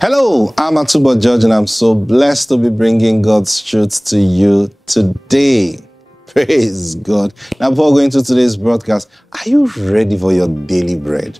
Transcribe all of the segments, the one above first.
Hello, I'm Atubo George, and I'm so blessed to be bringing God's truth to you today. Praise God. Now, before going to today's broadcast, are you ready for your daily bread?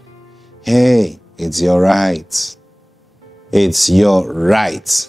Hey, it's your right. It's your right.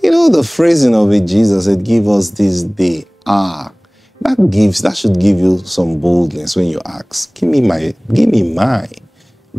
You know the phrasing of it, Jesus said, Give us this day. Ah, that gives that should give you some boldness when you ask. Give me my give me mine.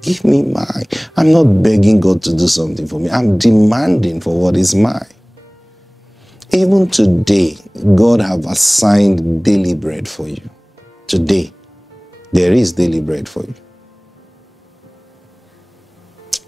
Give me mine. I'm not begging God to do something for me. I'm demanding for what is mine. Even today, God have assigned daily bread for you. Today, there is daily bread for you.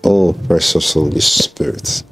Oh, precious Holy Spirit,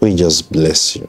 we just bless you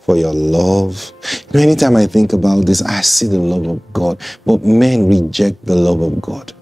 for your love. You know, anytime I think about this, I see the love of God, but men reject the love of God.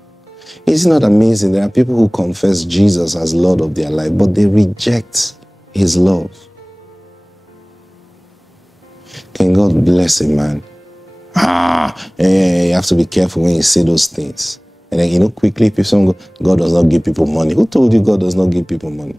It's not amazing. There are people who confess Jesus as Lord of their life, but they reject his love. Can God bless a man? Ah, yeah, you have to be careful when you say those things. And then, you know, quickly people go, God does not give people money. Who told you God does not give people money?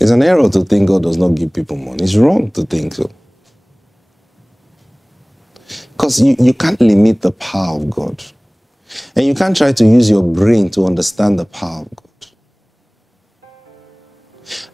It's an error to think God does not give people money. It's wrong to think so. Because you, you can't limit the power of God. And you can't try to use your brain to understand the power of God.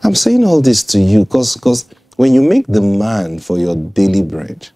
I'm saying all this to you because when you make demand for your daily bread,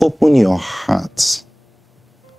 open your heart.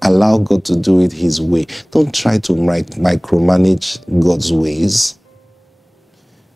Allow God to do it His way. Don't try to micromanage God's ways.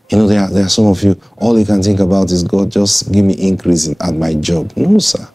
You know, there are, there are some of you, all you can think about is God, just give me increase in, at my job. No, sir.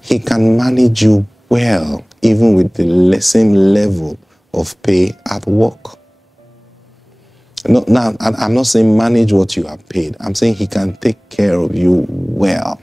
He can manage you well, even with the same level of pay at work. No, now, I'm not saying manage what you are paid. I'm saying he can take care of you well.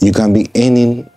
You can be earning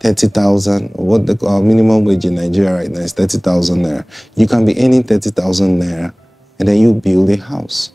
30,000, what the uh, minimum wage in Nigeria right now is 30,000 naira. You can be earning 30,000 naira and then you build a house.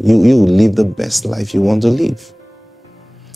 You, you live the best life you want to live.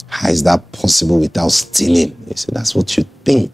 How is that possible without stealing? You see, that's what you think.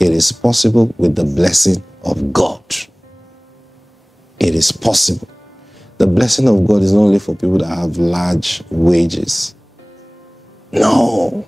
It is possible with the blessing of God. It is possible. The blessing of God is not only for people that have large wages. No.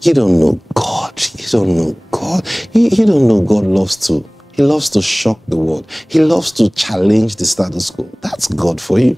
You don't know God. You don't know God. You, you don't know God loves to. He loves to shock the world. He loves to challenge the status quo. That's God for you.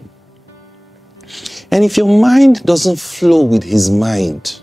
And if your mind doesn't flow with his mind,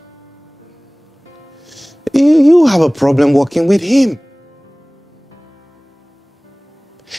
you, have a problem working with him.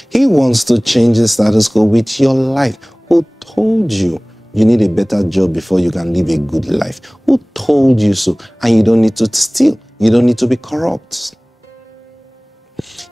He wants to change the status quo with your life. Who told you you need a better job before you can live a good life? Who told you so? And you don't need to steal. You don't need to be corrupt.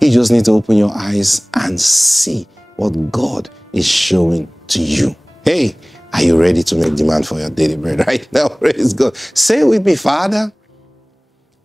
You just need to open your eyes and see what God is showing to you. Hey, are you ready to make demand for your daily bread right now? Praise God. Say with me, Father,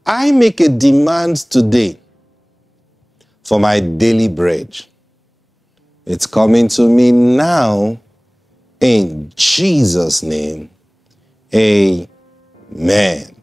I make a demand today for my daily bread. It's coming to me now in Jesus' name. Amen.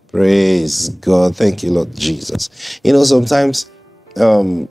Praise God. Thank you, Lord Jesus. You know, sometimes um,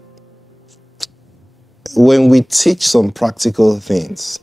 when we teach some practical things,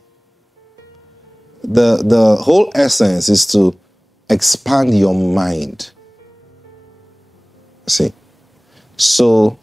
the, the whole essence is to expand your mind. See? So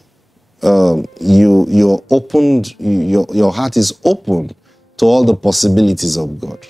um, you you're opened, your, your heart is open to all the possibilities of God.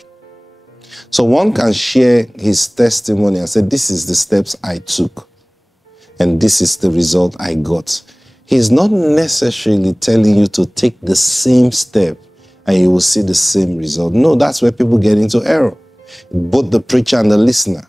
So one can share his testimony and say, This is the steps I took, and this is the result I got. He's not necessarily telling you to take the same step and you will see the same result. No, that's where people get into error, both the preacher and the listener.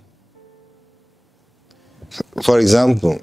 For example,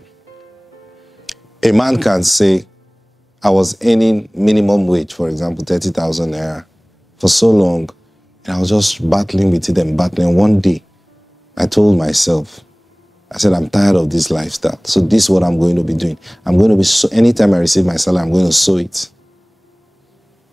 a man can say, I was earning minimum wage, for example, 30,000 naira for so long, and I was just battling with it and battling. One day, I told myself, I said, I'm tired of this lifestyle. So this is what I'm going to be doing. I'm going to be, so, anytime I receive my salary, I'm going to sow it.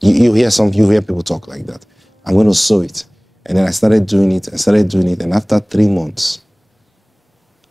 You, you hear some, you hear people talk like that. I'm going to sew it. And then I started doing it, I started doing it. And after three months,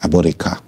I bought a car.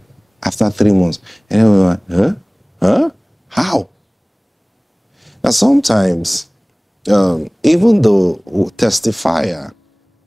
After three months. And then we went, huh? Huh? How? Now, sometimes, um, even though testifier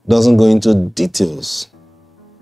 doesn't go into details,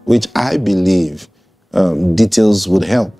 which I believe um, details would help.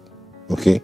Okay,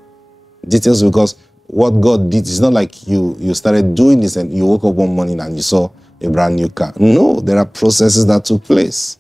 details because what God did is not like you you started doing this and you woke up one morning and you saw a brand new car. No, there are processes that took place.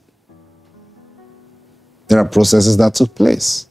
There are processes that took place.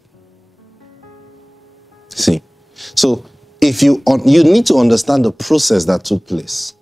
See, so if you you need to understand the process that took place,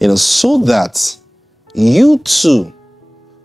you know, so that you too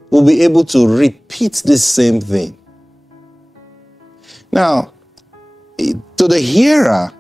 will be able to repeat the same thing. Now, to the hearer,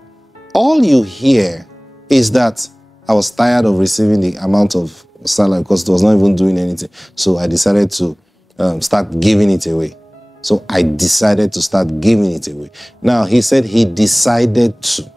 all you hear is that I was tired of receiving the amount of salary because it was not even doing anything. So I decided to um, start giving it away. So I decided to start giving it away. Now, he said he decided to.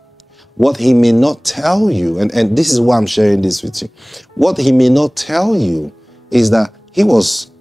What he may not tell you, and, and this is why I'm sharing this with you, what he may not tell you is that he was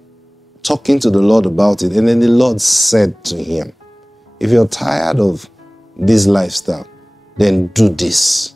talking to the Lord about it, and then the Lord said to him, If you're tired of this lifestyle, then do this.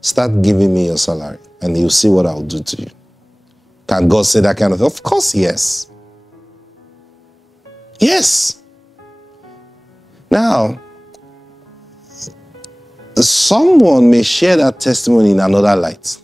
Start giving me your salary, and you'll see what I'll do to you. Can God say that kind of thing? Of course, yes. Yes. Now, someone may share that testimony in another light.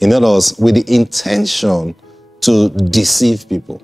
In other words, with the intention to deceive people.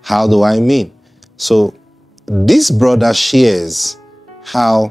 How do I mean? So, this brother shares how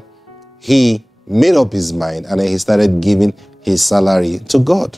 he made up his mind and then he started giving his salary to God.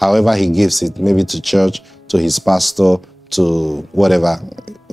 However, he gives it, maybe to church, to his pastor, to whatever,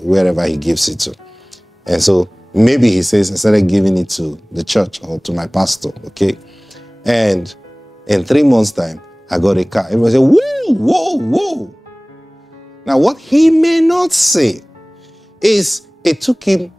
wherever he gives it to. And so maybe he says, I started giving it to the church or to my pastor, okay? And in three months' time, I got a car. Everyone said, whoa, whoa, whoa. Now, what he may not say is it took him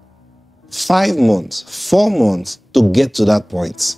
five months, four months to get to that point.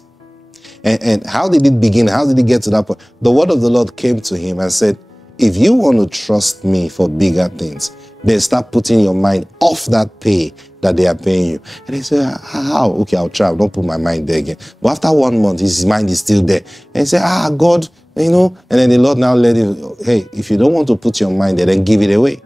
And, and how did it begin? How did he get to that point? The word of the Lord came to him and said, if you want to trust me for bigger things, then start putting your mind off that pay that they are paying you. And he said, How? Okay, I'll try. Don't put my mind there again. But after one month, his mind is still there. And he said, Ah, God, you know. And then the Lord now let him, Hey, if you don't want to put your mind there, then give it away.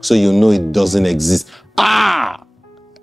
So you know it doesn't exist. Ah!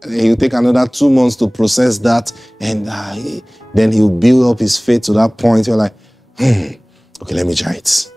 He'll take another two months to process that. And uh, then he'll build up his faith to that point. You're like, hmm, okay, let me try it.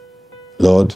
Lord,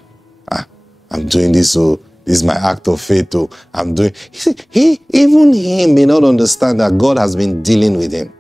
I'm doing this, so this is my act of faith. Oh, I'm doing. He he even he may not understand that God has been dealing with him.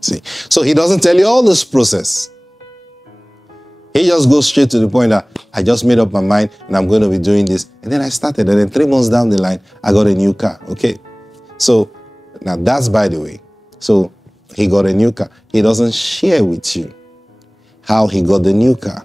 See, so he doesn't tell you all this process. He just goes straight to the point that I just made up my mind and I'm going to be doing this. And then I started, and then three months down the line, I got a new car. Okay. So now that's by the way. So he got a new car. He doesn't share with you how he got the new car.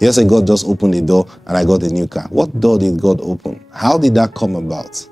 He said God just opened the door and I got a new car. What door did God open? How did that come about?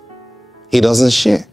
He doesn't share.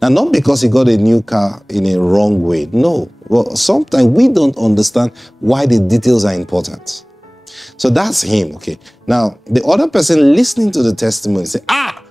Now, not because he got a new car in a wrong way. No. Well, sometimes we don't understand why the details are important. So that's him, okay. Now, the other person listening to the testimony say, ah,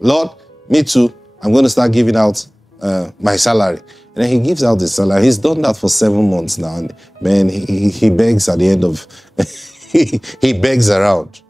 Lord, me too. I'm going to start giving out uh, my salary. And then he gives out his salary. He's done that for seven months now. And man, he, he begs at the end of, he, he begs around.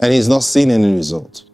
And he's not seeing any result.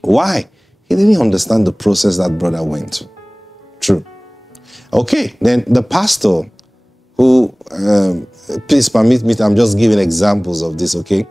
Why? He didn't understand the process that brother went through. True. Okay, then the pastor who, um, please permit me, I'm just giving examples of this, okay?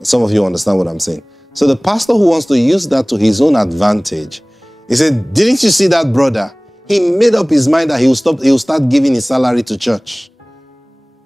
Some of you understand what I'm saying. So the pastor who wants to use that to his own advantage, he said, Didn't you see that brother? he made up his mind that he will stop, he will start giving his salary to church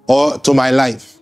or to my life.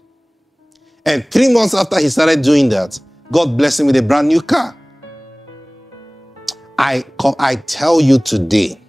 And three months after he started doing that, God blessed him with a brand new car. I, I tell you today,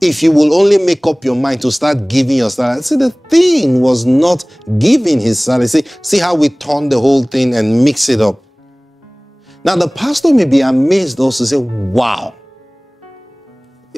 if you will only make up your mind to start giving your salary. See, the thing was not giving his salary. See, see how we turn the whole thing and mix it up. Now, the pastor may be amazed also, say, wow,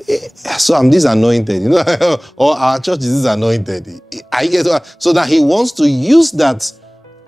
eh, so I'm this anointed, you know, or our church is this anointed. I get so that he wants to use that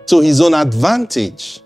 to his own advantage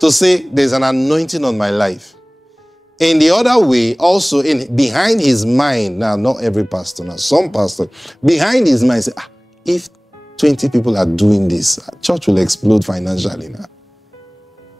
to say there's an anointing on my life. In the other way, also in behind his mind, now not every pastor, now some pastor, behind his mind say, ah, if 20 people are doing this, church will explode financially now.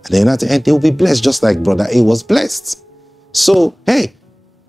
And then and they'll be blessed just like brother A was blessed. So, hey,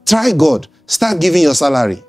try God. Start giving your salary.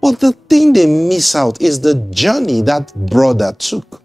But the thing they miss out is the journey that brother took.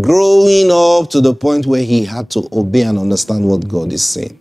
Growing up to the point where he had to obey and understand what God is saying.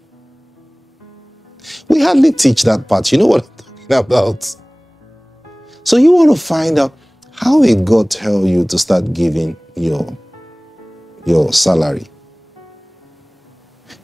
We hardly teach that part. You know what I'm talking about? So you want to find out how did God tell you to start giving your, your salary?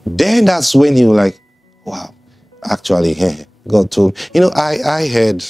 Then that's when you're like, wow, actually, God told me. You know, I, I had,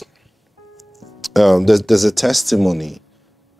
um, there's, there's a testimony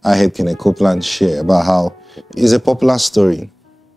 I had Kenneth Copeland share about how, it's a popular story,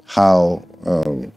how um,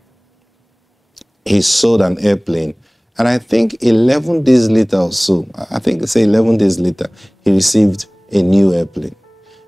he sold an airplane. And I think 11 days later or so, I think say 11 days later, he received a new airplane.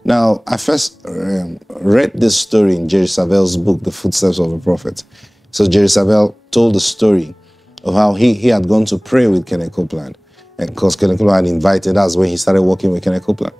Now, I first um, read this story in Jerry Savelle's book, The Footsteps of a Prophet. So Jerry Savelle told the story of how he, he had gone to pray with Kenneth Copeland. And because Kenneth Copeland had invited us when he started working with Kenneth Copeland.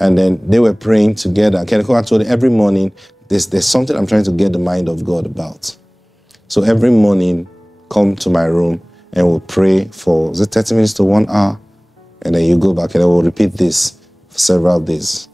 And then they were praying together. Copeland told every morning, there's, there's something I'm trying to get the mind of God about. So every morning, come to my room and we'll pray for, is it 30 minutes to one hour? And then you go back and I will repeat this for several days.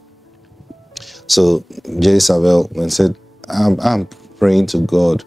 So Jerry Savelle and said, I'm, I'm praying to God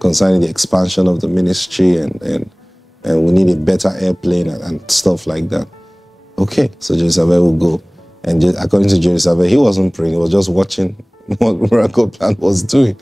concerning the expansion of the ministry and, and, and we need a better airplane and, and stuff like that. Okay, so Jerry Savelle will go. And according to Jerry Savelle, he wasn't praying, he was just watching what Miracle Plan was doing.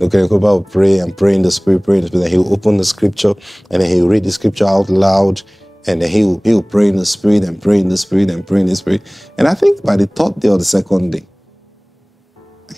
Okay, Koba will pray and pray in the spirit, pray in the spirit. Then he'll open the scripture and then he'll read the scripture out loud. And then he'll, he'll pray in the spirit and pray in the spirit and pray in the spirit. And I think by the third day or the second day,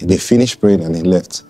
they finished praying and he left.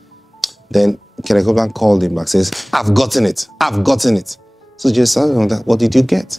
Then Kenneth called him back, says, I've gotten it. I've gotten it. So Jesus said, What did you get?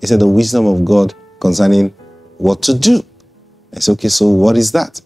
He said, The wisdom of God concerning what to do. I said, Okay, so what is that?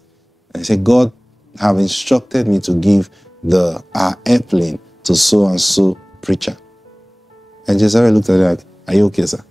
I said, God have instructed me to give the our airplane to so and so preacher. And Jesus looked at him like, Are you okay, sir?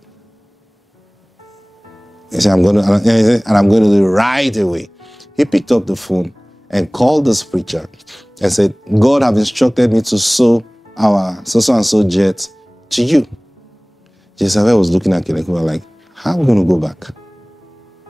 He said, I'm going to, and I'm going to do it right away. He picked up the phone and called this preacher and said, God have instructed me to sow our so so and so jet to you. Jerry Savelle was looking at Kenneth like, how are we going to go back?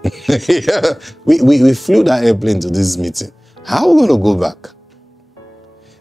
yeah. we, we, we flew that airplane to this meeting. How are we going to go back?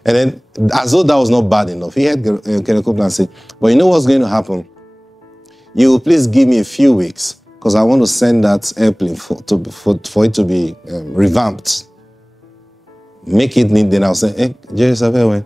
And then, as though that was not bad enough, he had uh, Kenneth Copeland say, but you know what's going to happen? You will please give me a few weeks because I want to send that airplane for, to, for, for it to be um, revamped make it neat, then I'll say, hey, Jerry Savelle,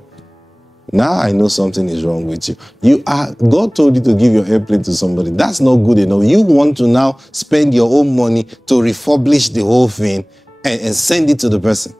now I know something is wrong with you. You are God told you to give your airplane to somebody. That's not good enough. You want to now spend your own money to refurbish the whole thing and, and send it to the person.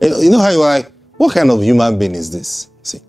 You know how you are what kind of human being is this? See.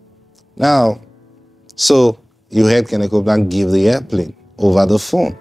Now, so you heard Kenneth Copeland give the airplane over the phone.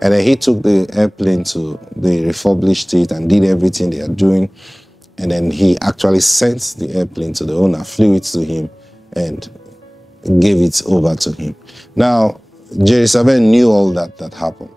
And then he took the airplane to, they refurbished it and did everything they are doing. And then he actually sent the airplane to the owner, flew it to him, and gave it over to him. Now, Jerry Savelle knew all that that happened.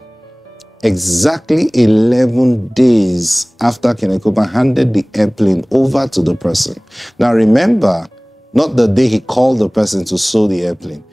Exactly 11 days after Copeland handed the airplane over to the person. Now, remember, not the day he called the person to sow the airplane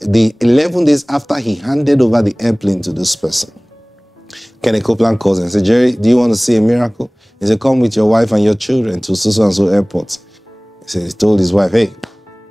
the 11 days after he handed over the airplane to this person, Kenneth Copeland calls and says, Jerry, do you want to see a miracle? He said, come with your wife and your children to so and so airport. He said, he told his wife, hey,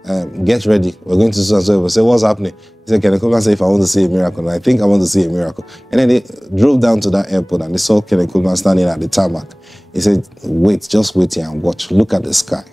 um, get ready. We're going to so and so airport. Say, what's happening? He said, Kenneth Copeland said, if I want to see a miracle, and I think I want to see a miracle. And then they drove down to that airport and they saw Kenneth Copeland standing at the tarmac. He said, wait, just wait here and watch. Look at the sky.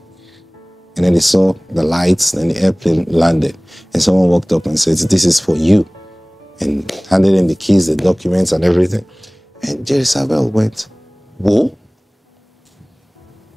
And then they saw the lights and the airplane landed. And someone walked up and said, This is for you. And handed him the keys, the documents, and everything. And Jerry Savelle went, Whoa.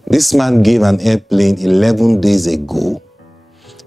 This man gave an airplane 11 days ago.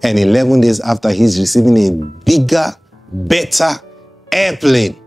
And 11 days after, he's receiving a bigger, better airplane.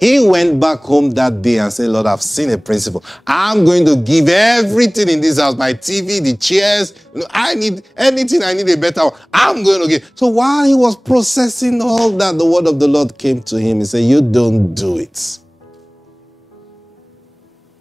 He went back home that day and said, Lord, I've seen a principle. I'm going to give everything in this house, my TV, the chairs. I need anything, I need a better one. I'm going to give. So while he was processing all that, the word of the Lord came to him. He said, You don't do it.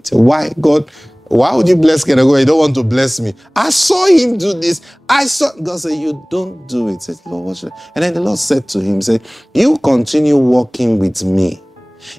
So why, God? Why would you bless Kenego? You don't want to bless me. I saw him do this. I saw God said, You don't do it. Said, Lord, what? And then the Lord said to him, Say, You continue walking with me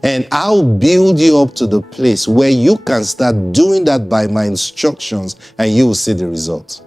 and I'll build you up to the place where you can start doing that by my instructions and you will see the result.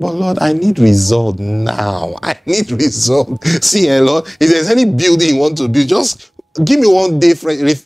But Lord, I need result now. I need result. See, eh, Lord, if there's any building you want to build, just give me one day,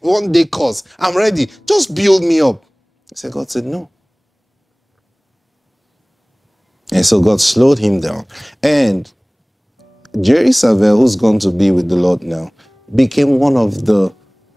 one day course. I'm ready. Just build me up. Said, God said, no. And so God slowed him down. And Jerry Savelle, who's going to be with the Lord now, became one of the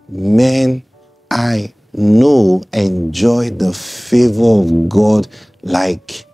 men I know enjoy the favor of God like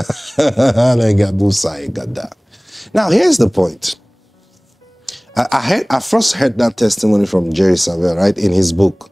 now here's the point. I, heard, I first heard that testimony from Jerry Savelle, right, in his book.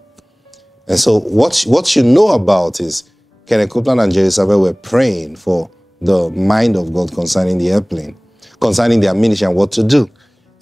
And so what, what you know about is Kenneth Copeland and Jerry Savelle were praying for the mind of God concerning the airplane, concerning their ministry and what to do.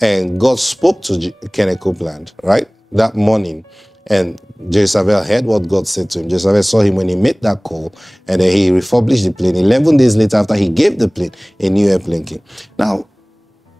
And God spoke to J- Kenneth Copeland, right, that morning. And Jerry Savelle heard what God said to him. Jerry Savelle saw him when he made that call, and then he refurbished the plane. 11 days later, after he gave the plane, a new airplane came. Now,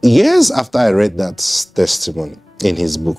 years after I read that testimony in his book,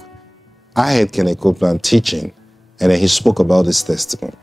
I heard Kenneth Copeland teaching, and then he spoke about this testimony.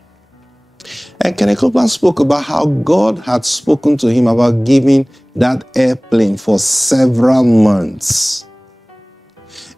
And Kenneth Copeland spoke about how God had spoken to him about giving that airplane for several months.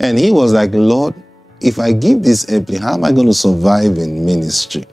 And he was like, Lord, if I give this airplane, how am I going to survive in ministry?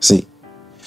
See?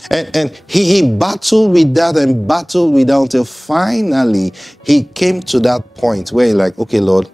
And, and he, he battled with that and battled with that until finally he came to that point where he like, okay, Lord,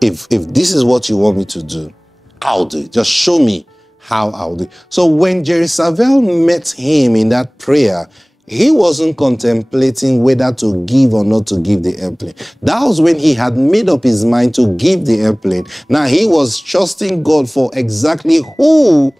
if, if this is what you want me to do, I'll do it. Just show me how I'll do it. So when Jerry Savelle met him in that prayer, he wasn't contemplating whether to give or not to give the airplane. That was when he had made up his mind to give the airplane. Now he was trusting God for exactly who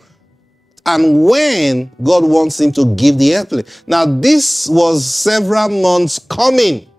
and when God wants him to give the airplane. Now this was several months coming.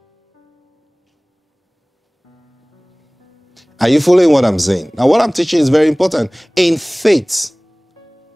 Are you following what I'm saying? Now, what I'm teaching is very important. In faith,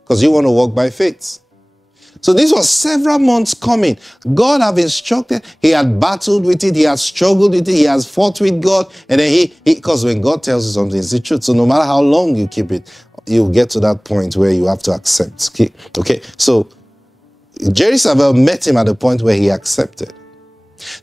because you want to walk by faith. So this was several months coming. God have instructed. He had battled with it. He has struggled with it. He has fought with God. And then he, because when God tells you something, it's the truth. So no matter how long you keep it, you'll get to that point where you have to accept. Okay. okay? So Jerry Savelle met him at the point where he accepted.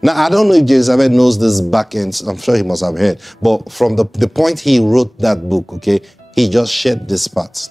Now, I don't know if Savelle knows this back end. I'm sure he must have heard. But from the, the point he wrote that book, okay, he just shared this part.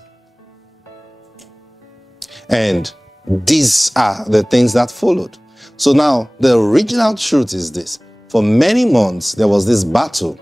And these are the things that followed. So now the original truth is this. For many months, there was this battle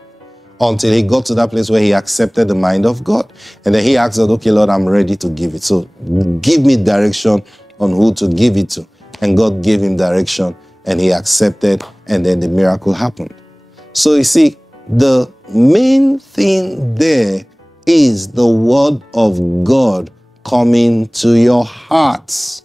until he got to that place where he accepted the mind of God. And then he asked God, okay, Lord, I'm ready to give it. So give me direction on who to give it to. And God gave him direction and he accepted, and then the miracle happened. So you see, the main thing there is the word of God coming to your hearts.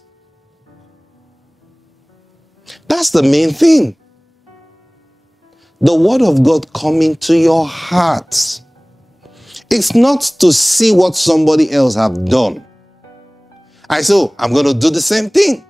That's the main thing. The word of God coming to your heart. It's not to see what somebody else have done. I say, oh, I'm going to do the same thing.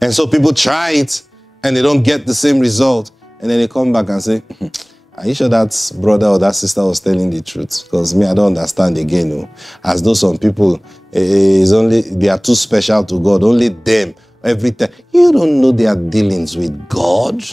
And so people try it and they don't get the same result. And then they come back and say, hmm, are you sure that brother or that sister was telling the truth? Because me, I don't understand again. No? As though some people eh, eh, is only they are too special to God. Only them every time. You don't know their dealings with God.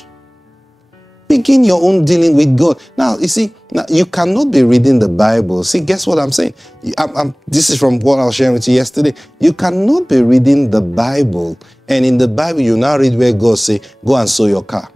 Begin your own dealing with God. Now, you see, now you cannot be reading the Bible. See, guess what I'm saying? I'm, I'm, this is from what I was sharing with you yesterday. You cannot be reading the Bible, and in the Bible, you now read where God say, "Go and sew your car."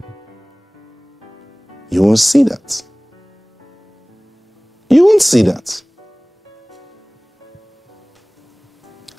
You won't see that. You won't see that.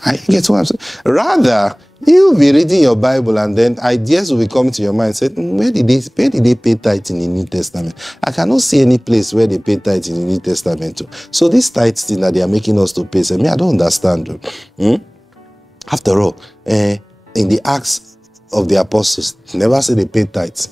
I get what I'm saying. Rather, you'll be reading your Bible and then ideas will coming to your mind. Say, "Hmm, where did they where did they pay tithe in the New Testament? I cannot see any place where they pay tithe in the New Testament. Too. So this tithe thing that they are making us to pay, say, me, I don't understand. though. Hmm? After all, eh, in the Acts of the Apostles, never say they paid tithes.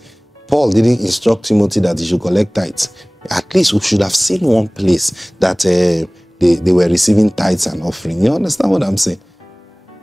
Paul didn't instruct Timothy that he should collect tithes. At least we should have seen one place that uh, they, they were receiving tithes and offering. You understand what I'm saying?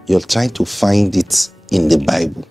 You're trying to find it in the Bible.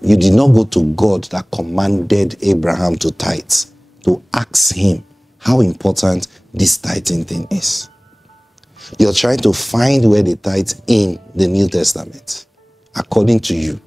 You did not go to God that commanded Abraham to tithe to ask him how important this tithing thing is. You're trying to find where the tithe in the New Testament, according to you.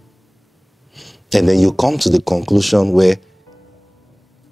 And then you come to the conclusion where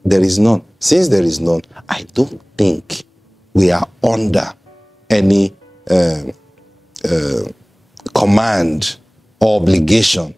there is none. Since there is none, I don't think we are under any uh, command or obligation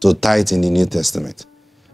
to tithe in the New Testament.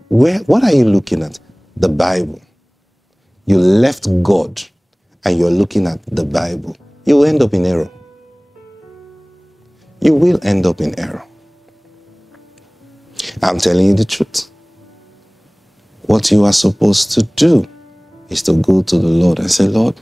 Where, what are you looking at? The Bible. You left God and you're looking at the Bible. You will end up in error. You will end up in error. I'm telling you the truth. What you are supposed to do is to go to the Lord and say, Lord,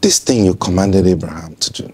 this thing you commanded Abraham to do,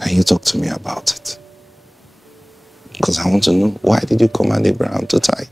can you talk to me about it? Because I want to know why did you command Abraham to tithe?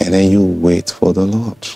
And then you wait for the Lord.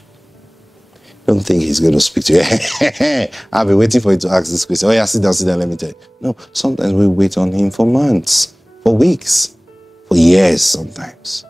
Don't think he's going to speak to you. I've been waiting for you to ask this question. Oh, yeah, sit down, sit down, let me tell you. No, sometimes we wait on him for months, for weeks, for years sometimes.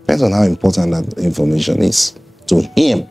Depends on how important that information is to him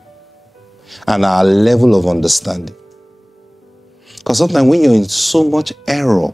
and our level of understanding. Because sometimes when you're in so much error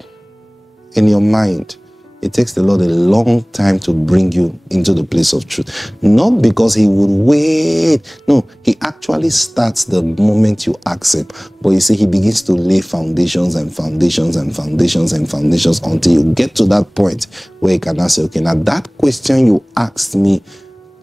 in your mind, it takes the Lord a long time to bring you into the place of truth. Not because He would wait. No, He actually starts the moment you ask Him. But you see, He begins to lay foundations and foundations and foundations and foundations until you get to that point where He can you, okay, now that question you asked me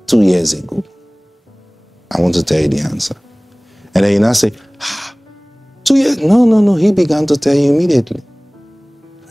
two years ago, I want to tell you the answer. And then you now say, ah, two years? No, no, no. He began to tell you immediately.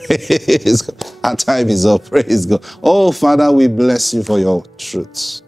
Our time is up. Praise God. Oh, Father, we bless you for your truth.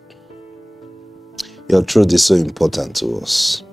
Your truth is so important to us.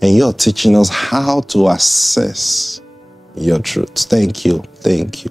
And you're teaching us how to assess your truth. Thank you. Thank you.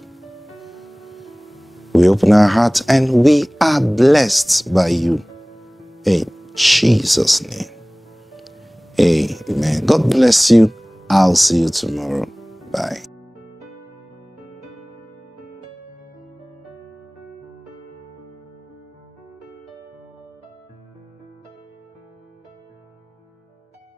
We open our hearts and we are blessed by you. In Jesus' name. Amen. God bless you. I'll see you tomorrow. Bye.